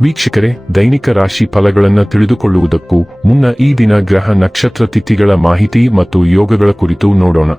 ವೀಕ್ಷಕರೇ, ದೈನಿಕ ರಾಶಿ ಫಲಗಳನ್ನು ತಿಳಿದುಕೊಳ್ಳುವುದಕ್ಕೂ ಮುನ್ನ ಈ ದಿನ ಗ್ರಹ ನಕ್ಷತ್ರ ತಿಥಿಗಳ ಮಾಹಿತಿ ಮತ್ತು ಯೋಗಗಳ ಕುರಿತು ನೋಡೋಣ.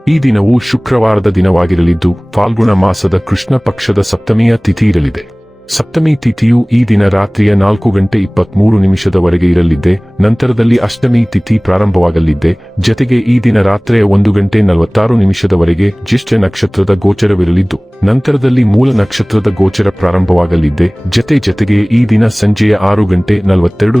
ಈ ದಿನವು ಶುಕ್ರವಾರದ ದಿನವಾಗಿರಲಿದ್ದು, ಫಾಲ್ಗುಣ ಮಾಸದ ಕೃಷ್ಣ ಪಕ್ಷದ ಸಪ್ತಮಿಯ ತಿಥಿ ಇರಲಿದೆ. ಸಪ್ತಮಿ ತಿಥಿಯು ಈ ದಿನ ರಾತ್ರಿಯ ನಾಲ್ಕು ಗಂಟೆ ಇಪ್ಪತ್ಮೂರು ನಿಮಿಷದವರೆಗೆ ಇರಲಿದ್ದೆ, ನಂತರದಲ್ಲಿ ಅಷ್ಟಮಿ ತಿಥಿ ಪ್ರಾರಂಭವಾಗಲಿದ್ದೆ, ಜತೆಗೆ ಈ ದಿನ ರಾತ್ರಿಯ ಒಂದು ಗಂಟೆ ನಲವತ್ತಾರು ನಿಮಿಷದವರೆಗೆ ಜ್ಯೇಷ್ಠ ನಕ್ಷತ್ರದ ಗೋಚರವಿರಲಿದ್ದು, ನಂತರದಲ್ಲಿ ಮೂಲ ನಕ್ಷತ್ರದ ಗೋಚರ ಪ್ರಾರಂಭವಾಗಲಿದ್ದೆ, ಜತೆ ಜತೆಗೆ ಈ ದಿನ ಸಂಜೆಯ ಆರು ಗಂಟೆ ನಲವತ್ತೆರಡು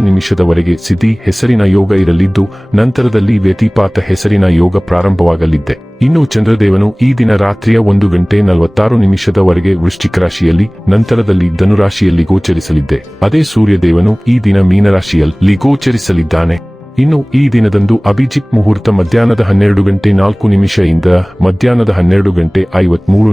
ನಿಮಿಷದವರೆಗೆ ಸಿದ್ಧಿ ಹೆಸರಿನ ಯೋಗ ಇರಲಿದ್ದು, ನಂತರದಲ್ಲಿ ವ್ಯತಿಪಾತ ಹೆಸರಿನ ಯೋಗ ಪ್ರಾರಂಭವಾಗಲಿದ್ದೆ. ಇನ್ನು ಚಂದ್ರದೇವನು ಈ ದಿನ ರಾತ್ರಿಯ ಒಂದು ಗಂಟೆ ನಲವತ್ತಾರು ನಿಮಿಷದವರೆಗೆ ವೃಶ್ಚಿಕ ರಾಶಿಯಲ್ಲಿ, ನಂತರದಲ್ಲಿ ಧನುರಾಶಿಯಲ್ಲಿ ಗೋಚರಿಸಲಿದ್ದೆ. ಅದೇ ಸೂರ್ಯದೇವನು ಈ ದಿನ ಮೀನರಾಶಿಯಲ್ಲಿ ಗೋಚರಿಸಲಿದ್ದಾನೆ. ಇನ್ನು ಈ ದಿನದಂದು ಅಭಿಜಿತ್ ಮುಹೂರ್ತ ಮಧ್ಯಾಹ್ನದ ಹನ್ನೆರಡು ಗಂಟೆ ನಾಲ್ಕು ನಿಮಿಷದಿಂದ ಮಧ್ಯಾಹ್ನದ ಹನ್ನೆರಡು ಗಂಟೆ ಐವತ್ಮೂರು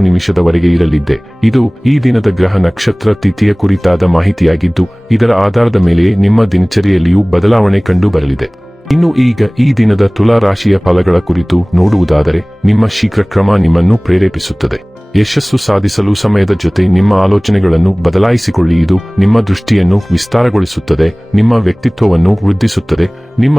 ನಿಮಿಷದವರೆಗೆ ಇರಲಿದ್ದೆ. ಇದು ಈ ದಿನದ ಗ್ರಹ ನಕ್ಷತ್ರ ತಿಥಿಯ ಕುರಿತಾದ ಮಾಹಿತಿಯಾಗಿದ್ದು, ಇದರ ಆಧಾರದ ಮೇಲೆಯೇ ನಿಮ್ಮ ದಿನಚರಿಯಲ್ಲಿಯೂ ಬದಲಾವಣೆ ಕಂಡು ಬರಲಿದೆ ಇನ್ನು ಈಗ ಈ ದಿನದ ತುಲಾ ರಾಶಿಯ ಫಲಗಳ ಕುರಿತು ನೋಡುವುದಾದರೆ, ನಿಮ್ಮ ಶೀಘ್ರ ಕ್ರಮ ನಿಮ್ಮನ್ನು ಪ್ರೇರೇಪಿಸುತ್ತದೆ. ಯಶಸ್ಸು ಸಾಧಿಸಲು ಸಮಯದ ಜೊತೆ ನಿಮ್ಮ ಆಲೋಚನೆಗಳನ್ನು ಬದಲಾಯಿಸಿಕೊಳ್ಳಿ. ಇದು ನಿಮ್ಮ ದೃಷ್ಟಿಯನ್ನು ವಿಸ್ತಾರಗೊಳಿಸುತ್ತದೆ, ನಿಮ್ಮ ವ್ಯಕ್ತಿತ್ವವನ್ನು ವೃದ್ಧಿಸುತ್ತದೆ, ನಿಮ್ಮ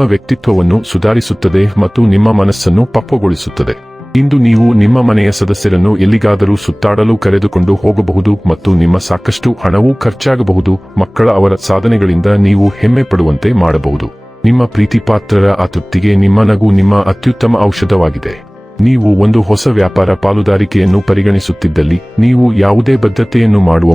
ವ್ಯಕ್ತಿತ್ವವನ್ನು ಸುಧಾರಿಸುತ್ತದೆ ಮತ್ತು ನಿಮ್ಮ ಮನಸ್ಸನ್ನು ಪಕ್ವಗೊಳಿಸುತ್ತದೆ. ಇಂದು ನೀವು ನಿಮ್ಮ ಮನೆಯ ಸದಸ್ಯರನ್ನು ಎಲ್ಲಿಗಾದರೂ ಸುತ್ತಾಡಲು ಕರೆದುಕೊಂಡು ಹೋಗಬಹುದು ಮತ್ತು ನಿಮ್ಮ ಸಾಕಷ್ಟು ಹಣವೂ ಖರ್ಚಾಗಬಹುದು. ಮಕ್ಕಳ ಅವರ ಸಾಧನೆಗಳಿಂದ ನೀವು ಹೆಮ್ಮೆ ಪಡುವಂತೆ ಮಾಡಬಹುದು. ನಿಮ್ಮ ಪ್ರೀತಿಪಾತ್ರರ ಅತೃಪ್ತಿಗೆ ನಿಮ್ಮ ನಗು ನಿಮ್ಮ ಅತ್ಯುತ್ತಮ ಔಷಧವಾಗಿದೆ. ನೀವು ಒಂದು ಹೊಸ ವ್ಯಾಪಾರ ಪಾಲುದಾರಿಕೆಯನ್ನು ಪರಿಗಣಿಸುತ್ತಿದ್ದಲ್ಲಿ, ನೀವು ಯಾವುದೇ ಬದ್ಧತೆಯನ್ನು ಮಾಡುವ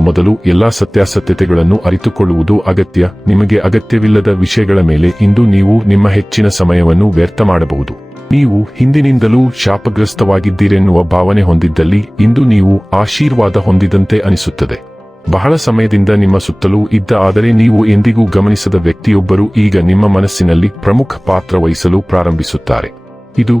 ಮೊದಲು ಎಲ್ಲಾ ಸತ್ಯಾಸತ್ಯತೆಗಳನ್ನು ಅರಿತುಕೊಳ್ಳುವುದು ಅಗತ್ಯ. ನಿಮಗೆ ಅಗತ್ಯವಿಲ್ಲದ ವಿಷಯಗಳ ಮೇಲೆ ಇಂದು ನೀವು ನಿಮ್ಮ ಹೆಚ್ಚಿನ ಸಮಯವನ್ನು ವ್ಯರ್ಥ ಮಾಡಬಹುದು. ನೀವು ಹಿಂದಿನಿಂದಲೂ ಶಾಪಗ್ರಸ್ತವಾಗಿದ್ದೀರೆನ್ನುವ ಭಾವನೆ ಹೊಂದಿದ್ದಲ್ಲಿ ಇಂದು ನೀವು ಆಶೀರ್ವಾದ ಹೊಂದಿದಂತೆ ಅನಿಸುತ್ತದೆ. ಬಹಳ ಸಮಯದಿಂದ ನಿಮ್ಮ ಸುತ್ತಲೂ ಇದ್ದ ಆದರೆ ನೀವು ಎಂದಿಗೂ ಗಮನಿಸದ ವ್ಯಕ್ತಿಯೊಬ್ಬರು ಈಗ ನಿಮ್ಮ ಮನಸ್ಸಿನಲ್ಲಿ ಪ್ರಮುಖ ಪಾತ್ರ ವಹಿಸಲು ಪ್ರಾರಂಭಿಸುತ್ತಾರೆ. ಇದು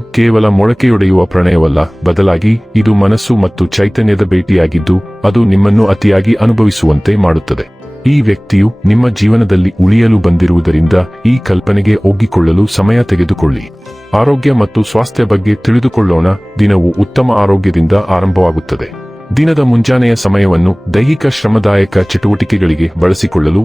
ಕೇವಲ ಮೊಳಕೆಯೊಡೆಯುವ ಪ್ರಣಯವಲ್ಲ, ಬದಲಾಗಿ ಇದು ಮನಸ್ಸು ಮತ್ತು ಚೈತನ್ಯದ ಭೇಟಿಯಾಗಿದ್ದು, ಅದು ನಿಮ್ಮನ್ನು ಅತಿಯಾಗಿ ಅನುಭವಿಸುವಂತೆ ಮಾಡುತ್ತದೆ. ಈ ವ್ಯಕ್ತಿಯು ನಿಮ್ಮ ಜೀವನದಲ್ಲಿ ಉಳಿಯಲು ಬಂದಿರುವುದರಿಂದ ಈ ಕಲ್ಪನೆಗೆ ಒಗ್ಗಿಕೊಳ್ಳಲು ಸಮಯ ತೆಗೆದುಕೊಳ್ಳಿ. ಆರೋಗ್ಯ ಮತ್ತು ಸ್ವಾಸ್ಥ್ಯ ಬಗ್ಗೆ ತಿಳಿದುಕೊಳ್ಳೋಣ, ದಿನವು ಉತ್ತಮ ಆರೋಗ್ಯದಿಂದ ಆರಂಭವಾಗುತ್ತದೆ. ದಿನದ ಮುಂಜಾನೆಯ ಸಮಯವನ್ನು ದೈಹಿಕ ಶ್ರಮದಾಯಕ ಚಟುವಟಿಕೆಗಳಿಗೆ ಬಳಸಿಕೊಳ್ಳಲು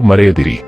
ಮರೆಯದಿರಿ.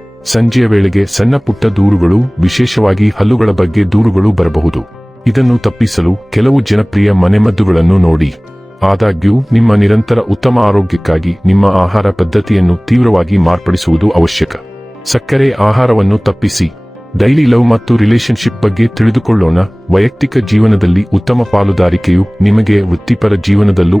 ಸಂಜೆಯ ವೇಳೆಗೆ ಸಣ್ಣ ಪುಟ್ಟ ದೂರುಗಳು, ವಿಶೇಷವಾಗಿ ಹಲ್ಲುಗಳ ಬಗ್ಗೆ ದೂರುಗಳು ಬರಬಹುದು. ಇದನ್ನು ತಪ್ಪಿಸಲು ಕೆಲವು ಜನಪ್ರಿಯ ಮನೆಮದ್ದುಗಳನ್ನು ನೋಡಿ. ಆದಾಗ್ಯೂ, ನಿಮ್ಮ ನಿರಂತರ ಉತ್ತಮ ಆರೋಗ್ಯಕ್ಕಾಗಿ ನಿಮ್ಮ ಆಹಾರ ಪದ್ಧತಿಯನ್ನು ತೀವ್ರವಾಗಿ ಮಾರ್ಪಡಿಸುವುದು ಅವಶ್ಯಕ. ಸಕ್ಕರೆ ಆಹಾರವನ್ನು ತಪ್ಪಿಸಿ. ಡೈಲಿ ಲವ್ ಮತ್ತು ರಿಲೇಶನ್ಶಿಪ್ ಬಗ್ಗೆ ತಿಳಿದುಕೊಳ್ಳೋಣ. ವೈಯಕ್ತಿಕ ಜೀವನದಲ್ಲಿ ಉತ್ತಮ ಪಾಲುದಾರಿಕೆಯು ನಿಮಗೆ ವೃತ್ತಿಪರ ಜೀವನದಲ್ಲೂ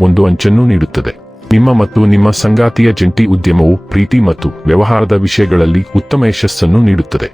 ಒಂದು ಅಂಚನ್ನು ನೀಡುತ್ತದೆ. ನಿಮ್ಮ ಮತ್ತು ನಿಮ್ಮ ಸಂಗಾತಿಯ ಜಂಟಿ ಉದ್ಯಮವು ಪ್ರೀತಿ ಮತ್ತು ವ್ಯವಹಾರದ ವಿಷಯಗಳಲ್ಲಿ ಉತ್ತಮ ಯಶಸ್ಸನ್ನು ನೀಡುತ್ತದೆ.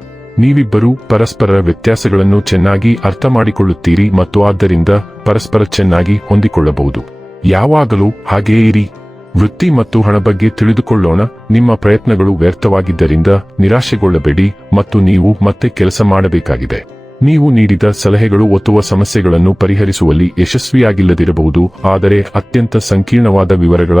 ನೀವಿಬ್ಬರೂ ಪರಸ್ಪರ ವ್ಯತ್ಯಾಸಗಳನ್ನು ಚೆನ್ನಾಗಿ ಅರ್ಥ ಮಾಡಿಕೊಳ್ಳುತ್ತೀರಿ ಮತ್ತು ಆದ್ದರಿಂದ ಪರಸ್ಪರ ಚೆನ್ನಾಗಿ ಹೊಂದಿಕೊಳ್ಳಬಹುದು. ಯಾವಾಗಲೂ ಹಾಗೆಯೇ ಇರಿ. ವೃತ್ತಿ ಮತ್ತು ಹಣ ಬಗ್ಗೆ ತಿಳಿದುಕೊಳ್ಳೋಣ. ನಿಮ್ಮ ಪ್ರಯತ್ನಗಳು ವ್ಯರ್ಥವಾಗಿದ್ದರಿಂದ ನಿರಾಶೆಗೊಳ್ಳಬೇಡಿ ಮತ್ತು ನೀವು ಮತ್ತೆ ಕೆಲಸ ಮಾಡಬೇಕಾಗಿದೆ. ನೀವು ನೀಡಿದ ಸಲಹೆಗಳು ಒತ್ತುವ ಸಮಸ್ಯೆಗಳನ್ನು ಪರಿಹರಿಸುವಲ್ಲಿ ಯಶಸ್ವಿಯಾಗಿಲ್ಲದಿರಬಹುದು, ಆದರೆ ಅತ್ಯಂತ ಸಂಕೀರ್ಣವಾದ ವಿವರಗಳ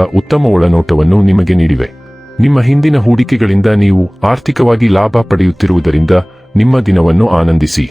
ಉತ್ತಮ ಒಳನೋಟವನ್ನು ನಿಮಗೆ ನೀಡಿವೆ. ನಿಮ್ಮ ಹಿಂದಿನ ಹೂಡಿಕೆಗಳಿಂದ ನೀವು ಆರ್ಥಿಕವಾಗಿ ಲಾಭ ಪಡೆಯುತ್ತಿರುವುದರಿಂದ ನಿಮ್ಮ ದಿನವನ್ನು ಆನಂದಿಸಿ.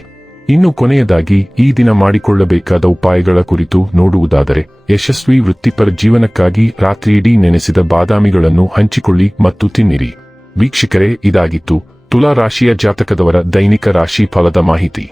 ಇನ್ನು ಕೊನೆಯದಾಗಿ ಈ ದಿನ ಮಾಡಿಕೊಳ್ಳಬೇಕಾದ ಉಪಾಯಗಳ ಕುರಿತು ನೋಡುವುದಾದರೆ, ಯಶಸ್ವಿ ವೃತ್ತಿಪರ ಜೀವನಕ್ಕಾಗಿ ರಾತ್ರಿಯಿಡೀ ನೆನೆಸಿದ ಬಾದಾಮಿಗಳನ್ನು ಹಂಚಿಕೊಳ್ಳಿ ಮತ್ತು ತಿನ್ನಿರಿ. ವೀಕ್ಷಕರೇ, ಇದಾಗಿತ್ತು ತುಲಾ ರಾಶಿಯ ಜಾತಕದವರ ದೈನಿಕ ರಾಶಿ ಫಲದ ಮಾಹಿತಿ.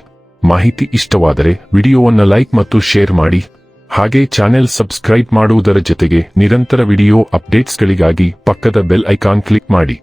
ಮಾಹಿತಿ ಇಷ್ಟವಾದರೆ ವಿಡಿಯೋವನ್ನ ಲೈಕ್ ಮತ್ತು ಶೇರ್ ಮಾಡಿ. ಹಾಗೆ ಚಾನೆಲ್ ಸಬ್ಸ್ಕ್ರೈಬ್ ಮಾಡುವುದರ ಜೊತೆಗೆ ನಿರಂತರ ವಿಡಿಯೋ ಅಪ್ಡೇಟ್ಸ್ಗಳಿಗಾಗಿ ಪಕ್ಕದ ಬೆಲ್ ಐಕಾನ್ ಕ್ಲಿಕ್ ಮಾಡಿ.